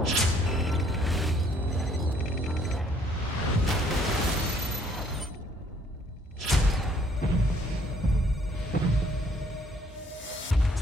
So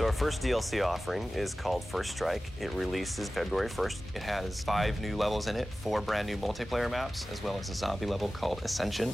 our first DLC offering is called First Strike. It releases February 1st. It has five new levels in it, four brand new multiplayer maps, as well as a zombie level called Ascension.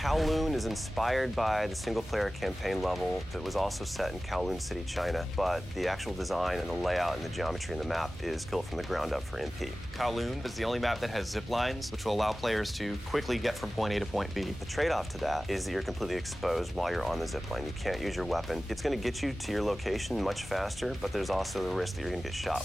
Kowloon is inspired by the single-player campaign level that was also set in Kowloon City, China, but the actual design and the layout and the geometry in the map is built from the ground up for MP. Kowloon is the only map that has zip lines, which will allow players to quickly get from point A to point B. The trade-off to that is that you're completely exposed while you're on the zip line. You can't use your weapon. It's going to get you to your location much faster, but there's also the risk that you're going to get shot.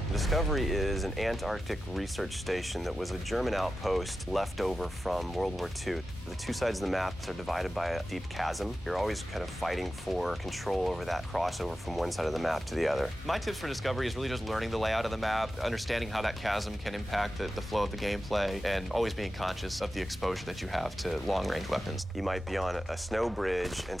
Discovery is an Antarctic research station that was a German outpost left over from World War II. The two sides of the map are divided by a deep chasm. You're always kind of fighting for control over that crossover from one side of the map to the other. My tips for Discovery is really just learning the layout of the map, understanding how that chasm can impact the, the flow of the gameplay, and always being conscious of the exposure that you have to long-range weapons. You might be on a snow bridge and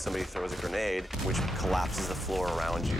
somebody throws a grenade, which collapses the floor around you.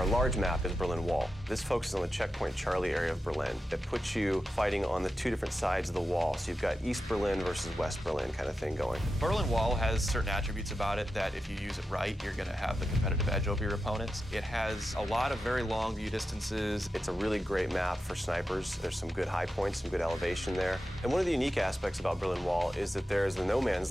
Our large map is Berlin Wall. This focuses on the checkpoint Charlie area of Berlin. It puts you fighting on the two different sides of the wall. So you've got East Berlin versus West Berlin kind of thing going. Berlin Wall has certain attributes about it that if you use it right, you're going to have the competitive edge over your opponents. It has a lot of very long view distances. It's a really great map for snipers. There's some good high points, some good elevation there. And one of the unique aspects about Berlin Wall is that there's the no man's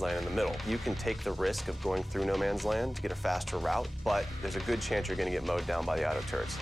land in the middle. You can take the risk of going through no man's land to get a faster route, but there's a good chance you're going to get mowed down by the auto turrets.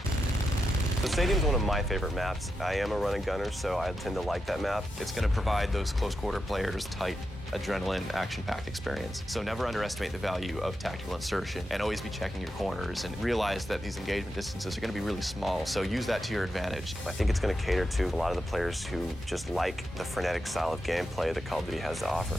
The stadium's one of my favorite maps. I am a running gunner, so I tend to like that map. It's going to provide those close quarter players tight adrenaline, action-packed experience. So never underestimate the value of tactical insertion and always be checking your corners and realize that these engagement distances are going to be really small. So use that to your advantage. I think it's going to cater to a lot of the players who just like the frenetic style of gameplay that Call of Duty has to offer.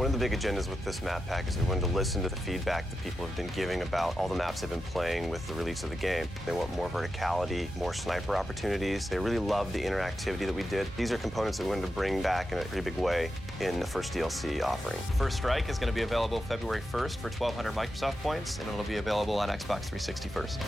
One of the big agendas with this map pack is we wanted to listen to the feedback that people have been giving about all the maps they've been playing with the release of the game. They want more verticality, more sniper opportunities. They really love the interactivity that we did. These are components that we wanted to bring back in a pretty big way in the first DLC offering. First Strike is going to be available February 1st for 1,200 Microsoft points, and it'll be available on Xbox 360 first.